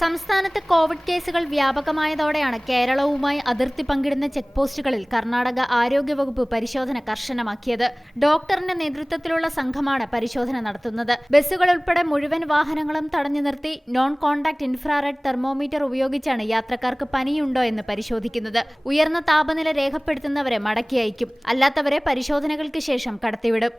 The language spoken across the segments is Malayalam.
സംസ്ഥാനത്ത് കോവിഡ് കേസുകൾ വ്യാപകമായതോടെയാണ് കേരളവുമായി അതിർത്തി പങ്കിടുന്ന ചെക്ക് പോസ്റ്റുകളിൽ കർണാടക ആരോഗ്യവകുപ്പ് പരിശോധന കർശനമാക്കിയത്. ഡോക്ടറിന്റെ നേതൃത്വത്തിലുള്ള സംഘമാണ് പരിശോധന നടത്തുന്നത്. ബസ്സുകൾ ഉൾപ്പെടെ മുഴുവൻ വാഹനങ്ങളും തടഞ്ഞു നിർത്തി നോൺ കോൺടാക്ട് ഇൻഫ്രാറെഡ് തെർമോമീറ്റർ ഉപയോഗിച്ചാണ് യാത്രക്കാർക്ക് പനിയുണ്ടോ എന്ന് പരിശോധിക്കുന്നത്. ഉയർന്ന താപനില രേഖപ്പെടുത്തുന്നവരെ മടക്കി അയക്കും. അല്ലാത്തവരെ പരിശോധനകൾക്ക് ശേഷം കടത്തിവിടും.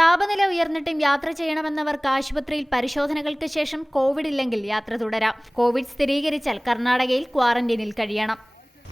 താപനില ഉയർന്നിട്ടും യാത്ര ചെയ്യണമെന്നവർക്ക് ആശുപത്രിയിൽ പരിശോധനകൾക്ക് ശേഷം കോവിഡ് ഇല്ലെങ്കിൽ യാത്ര തുടരാം. കോവിഡ് സ്ഥിരീകരിച്ചാൽ കർണാടകയിൽ ക്വാറന്റൈനിൽ കഴിയണം.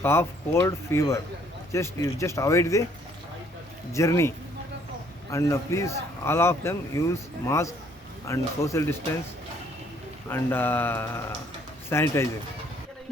Cough cold fever just just avoid the journey and please all of all of them use mask and social distance and uh, sanitizer.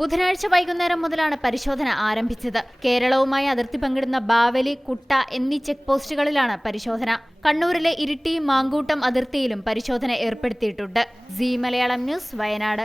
ബുധനാഴ്ച വൈകുന്നേരം മുതലാണ് പരിശോധന ആരംഭിച്ചത്. കേരളവുമായി അതിർത്തി പങ്കിടുന്ന ബാവലി കുട്ട എന്നീ ചെക്ക് പോസ്റ്റുകളിലാണ് പരിശോധന. കണ്ണൂരിലെ ഇരിട്ടി മാങ്കൂട്ടം അതിർത്തിയിലും പരിശോധന ഏർപ്പെടുത്തിയിട്ടുണ്ട്. C Malayalam news Wayanad.